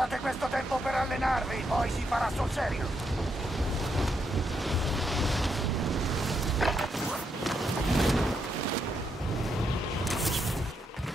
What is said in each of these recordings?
Usate questo tempo per allenarvi, poi si farà sul serio.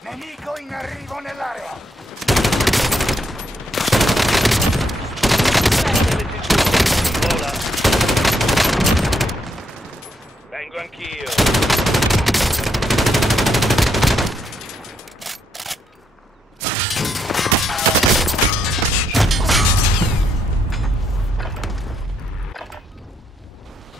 Nemico in arrivo nell'area. Vengo anch'io.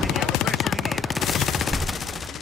Mi hanno preso di mira.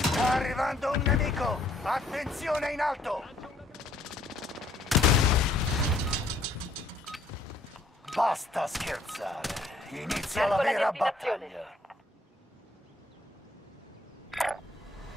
Sta arrivando un nemico. Attenzione in alto. Basta scherzare. Inizia la Marco la vera destinazione. battaglia.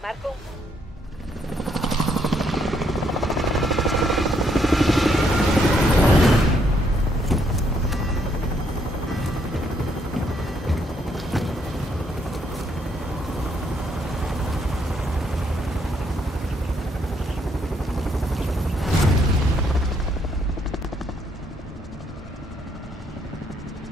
Marco?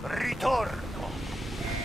Ritorno.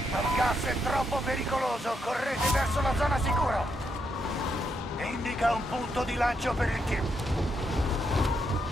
Il gas è troppo pericoloso. Correte verso la zona sicura. Indica un punto di lancio per il team.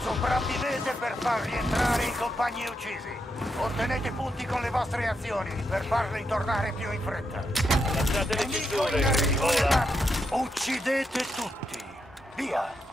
Sopravvivete per far rientrare i compagni uccisi. Ottenete punti con le vostre azioni per farli tornare più in fretta. Lasciate le in cinture. arrivo Uccidete tutti. Via.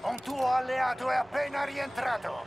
Un alleato è appena rientrato.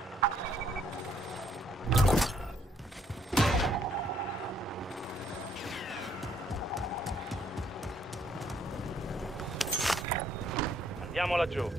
Andiamo laggiù.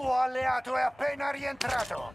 Tuo alleato è appena rientrato.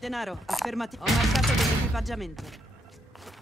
Denaro, affermati. Ho marcato dell'equipaggiamento.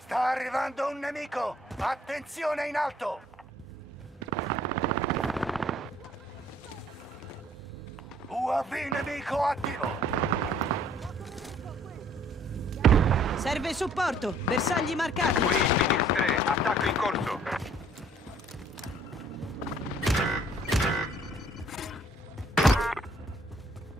Sta arrivando un nemico. Attenzione in alto. UAV nemico attivo. Serve supporto. Bersagli marcati.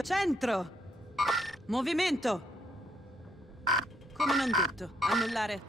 Movimento. Centro. Movimento. Come non detto. Annullare.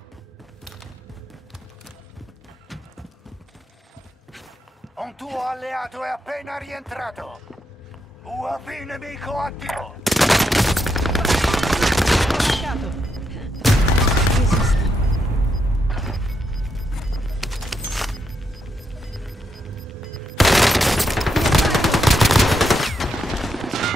Un tuo alleato è appena rientrato. UAV nemico attivo.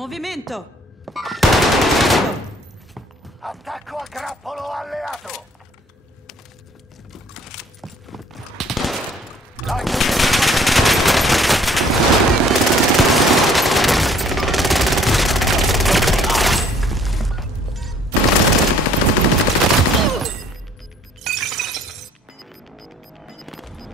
Movimento!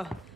Beccato!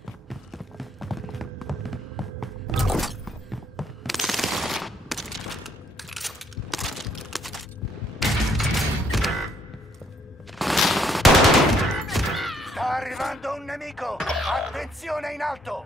Sta arrivando un nemico! Attenzione in alto!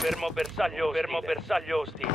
Fermo bersaglio, fermo bersaglio ostile.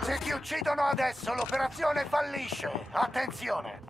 Se ti uccidono adesso l'operazione fallisce! Attenzione!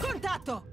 Contatto!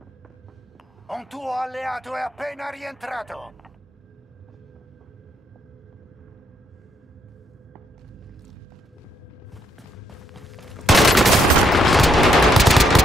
Un tuo alleato è appena rientrato!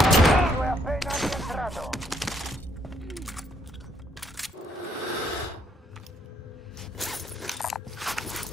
Alleato è appena rientrato!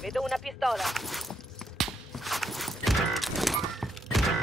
Vedo una pistola.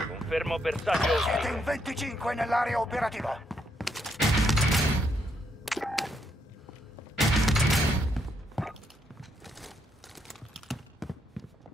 Un fermo bersaglio Siete in 25 nell'area operativa!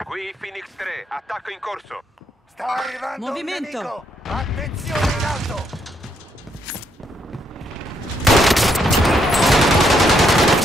Qui Phoenix 3, attacco in corso. Sta arrivando Movimento. un nemico! Attenzione in alto!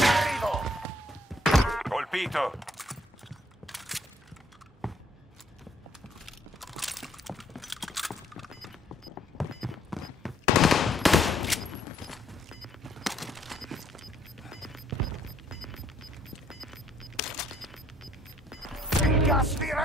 Arrivo! Colpito.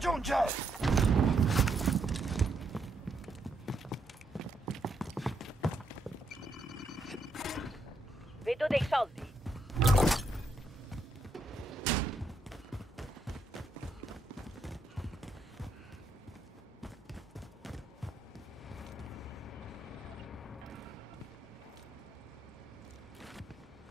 Gas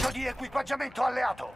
Lancio di equipaggiamento alleato!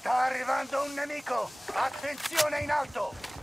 Sta arrivando un nemico! Attenzione in alto!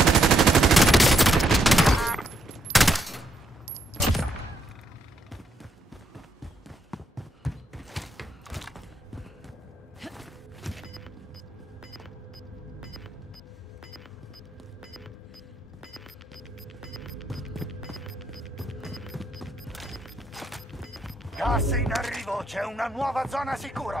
Gas in arrivo, c'è una nuova zona sicura!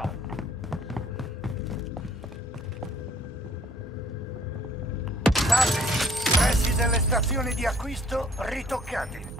Salvi, prezzi delle stazioni di acquisto ritoccati.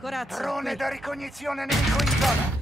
Corazzo, Drone qui. da ricognizione nemico in zona.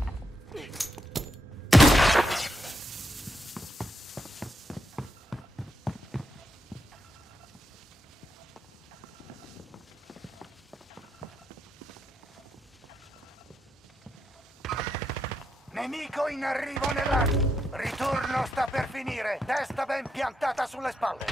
Nemico in arrivo nell'area. Ritorno sta per finire. Testa ben piantata sulle spalle.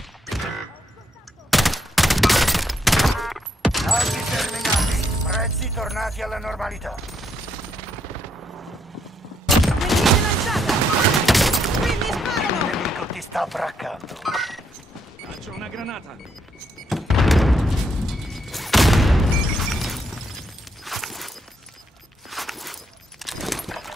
Saldi terminati. Prezzi tornati alla normalità. Precisione lanciata! Qui mi Il sparano! nemico ti sta braccando. Lancio una granata.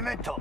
movimento!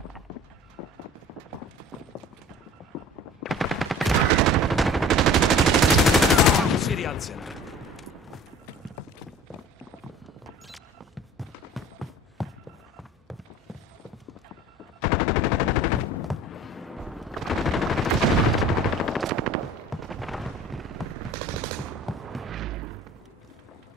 Si rialzano.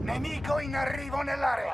Nemico in arrivo nell'area!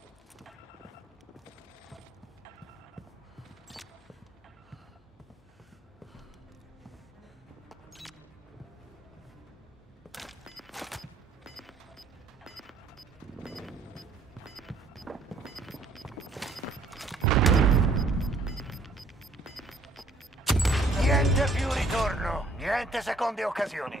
Ritorno, niente seconde occasioni.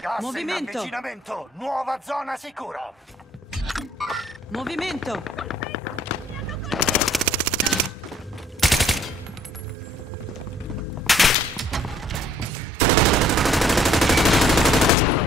Gas Movimento. in avvicinamento, nuova zona sicura. Movimento!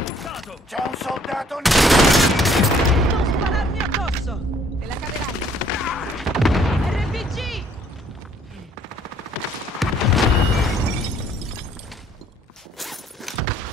Buttato! C'è un soldato Non spararmi addosso! Te la caverai! RPG!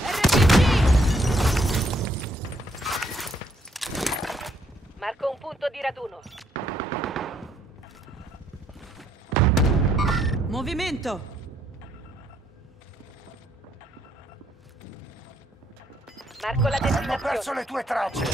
RPG! Marco un punto di raduno. Movimento! Marco la Hanno perso destinazione. le tue tracce.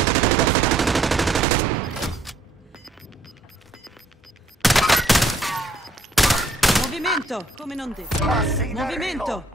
Movimento! Come non detto. Movimento!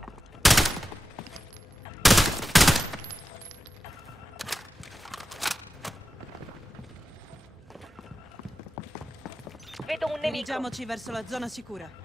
Vedo un nemico. Dirigiamoci verso la zona sicura.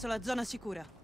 Verso la zona sicura.